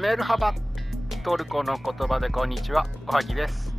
メルハバトルコの言葉でこんにちは。おはぎです。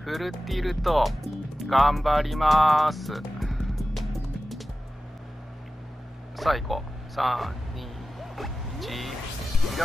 フルティルト頑張ります。さあ行こう321ゴ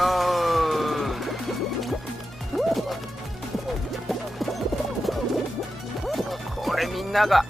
ー。これみんなが。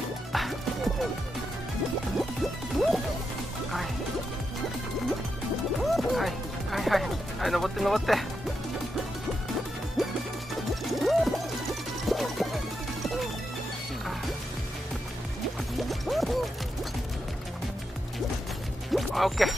はい。って登って。あオッケー。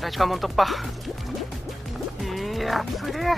第一関門突破。いやすげえ。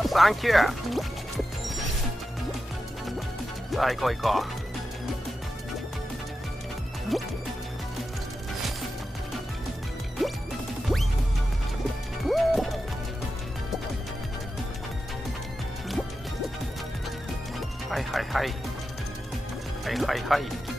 サンキューさあ行こう行こう。はいはいはい。はいはいはい。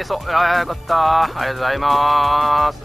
けそう。ああよかった。ありがとうございます。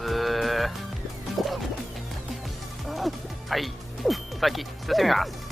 はい。先進みます。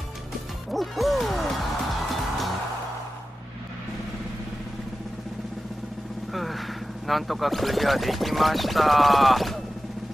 なんとかクリアできました。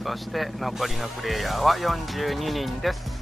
そして残りのプレイヤーは42人です。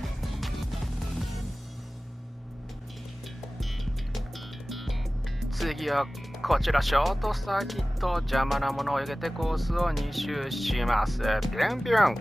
次はこちらショートサーキット邪魔なものを避けてコースを2周します。ビュンビュン。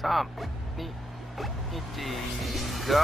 3、2、1、GO!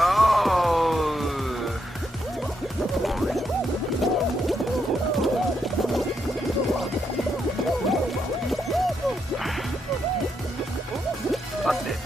さてと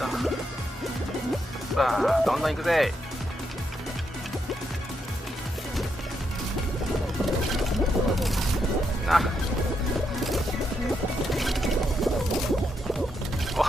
さあどんどん行くぜ。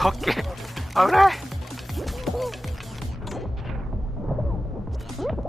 オッケー危ない。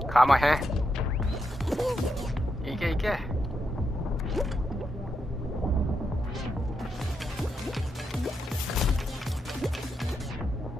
かまへん。いけいけ。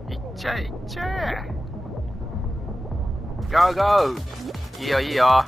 いっちゃえいっちゃえ。ゴーゴー。いいよいいよ。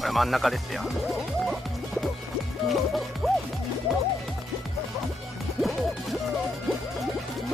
これ真ん中ですよ。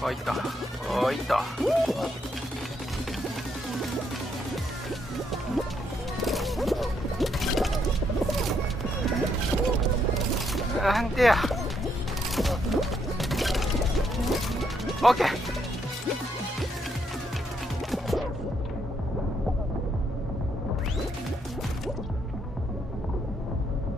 おいとおいとなんでや。オッケー。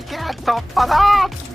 いけ突破だ。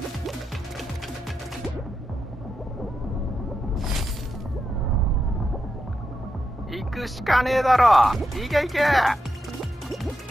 行くしかねえだろ。いけいけ。あ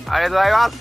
りがとうございます。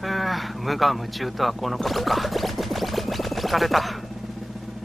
ふう無我夢中とはこのことか。疲れた。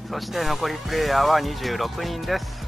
そして残りプレイヤーは26人です。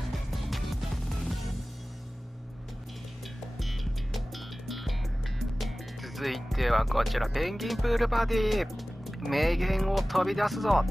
続いてはこちらペンギンプールパーティ名言を飛び出すぞ。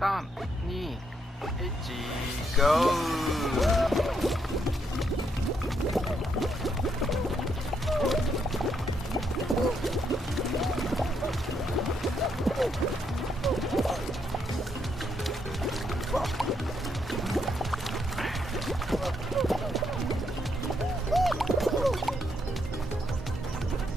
321ゴーん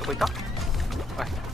どこ行ったはい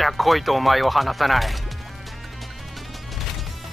しゃ恋とお前を離さない。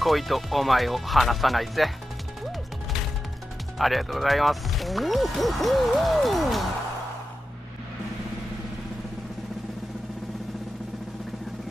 恋とお前を離さないぜ。ありがとうございます。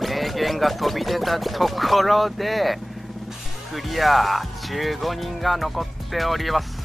名言が飛び出たところでクリア。15人が残っております。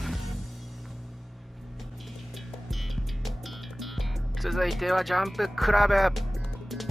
続いてはジャンプクラブ。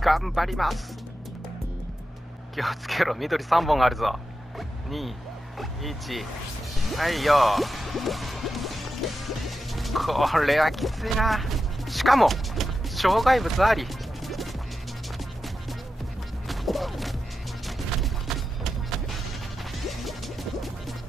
頑張ります。気をつけろ。緑3本あるぞ。21はいよ。これはきついな。しかも障害物あり。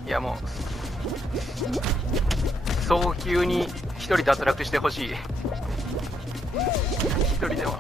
いやもう早急に1人脱落してほしい。1人でも。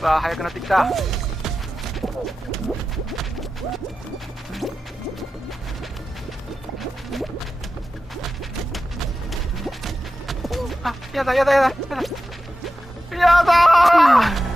さあ速くなってきた。あやだやだやだ。やだ。やだ